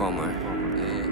on. Yeah.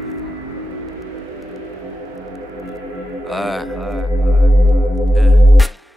Alright. Yeah.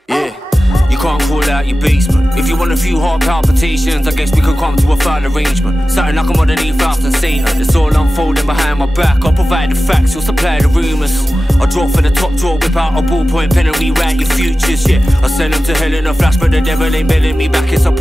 Yeah. You can't call out your basement. If you want a few hard palpitations, I guess we can come to a fine arrangement. Something I'm underneath Faust and Satan. It's all unfolding behind my back. I'll provide the facts, you'll supply the rumours. I draw for the top drawer, whip out a ballpoint pen and rewrite your futures. Yeah, I send them to hell in a flash, but the devil ain't bending me back, it's a.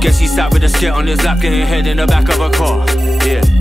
Guess he sat with a skit on his lap, getting head in the back of a car. Yeah.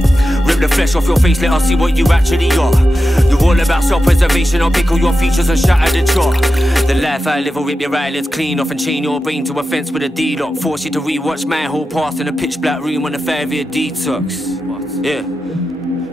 Rip the flesh off your face, let us see what you actually are. You're all about self-preservation, I'll pick all your features and shatter the jaw. The life I live will rip your eyelids clean off and chain your brain to a fence with a D-lock. Force you to rewatch my whole past in a pitch black room on a five-year detox. Yeah.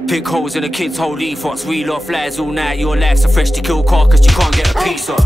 Pick holes in a kid's whole ethos. Reel off lies all night. Your life's a fresh to kill carcass you can't get a piece of.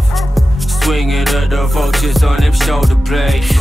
Swinging at the vultures on them shoulder blades.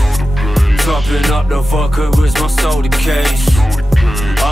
Topping up the vodka with my soda case.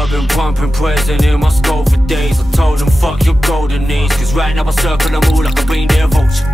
I've been pumping poison in my skull for days. I told them fuck your golden knees. Cause right now I circle them all like a reindeer vulture.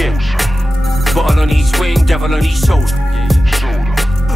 Yeah. Bottle on each wing, devil on each shoulder.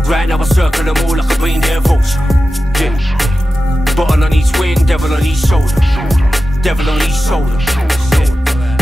Right now I circle them all like a reindeer vulture. Yeah. Bottle on each wing, devil on each shoulder. Devil on each shoulder.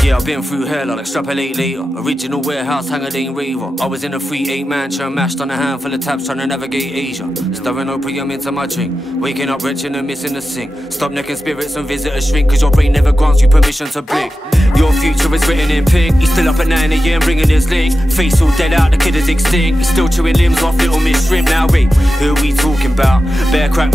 Yeah, I've been through hell, I'll extrapolate later. Original warehouse, hanger Dane Raver. I was in a 3-8 mansion, mashed on a handful of tabs, trying to navigate Asia. Stirring opium into my drink. Waking up rich and missing the sink. Stop necking spirits and visit a shrink, cause your brain never grants you permission to blink. Your future is written in pink. He's still up at 9am, bringing his link. Face all dead out, the kid is extinct. He's still chewing limbs off Little Miss Shrimp. Now, wait, who are we talking about? Bare crack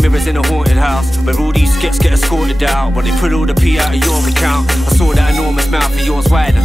mirrors in a haunted house, where all these skits get escorted out. But they put all the P out of your account. I saw that enormous mouth yours widen.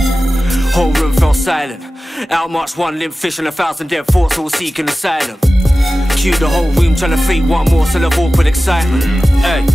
Whole room fell silent. Out marched one limp fish and a thousand dead thoughts all seeking asylum. Cue the whole room trying to fake one more cell of awkward excitement. Hey,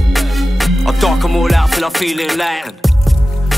I dark 'em all out till I feel enlightened.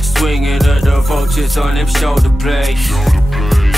Swinging at the vultures on them shoulder blades.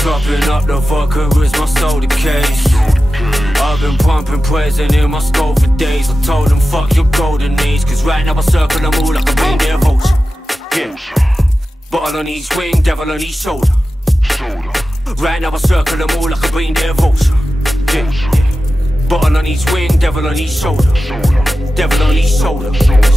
Dropping up the vodka with my soda case. I've been pumping poison in my skull for days. I told them fuck your golden knees. Cause right now I circle them all like a reindeer vulture. Bottle on each wing, devil on each shoulder. Right now I circle them all like a reindeer vulture. Yeah. Bottle on each wing, devil on each shoulder. Devil on each shoulder. Yeah.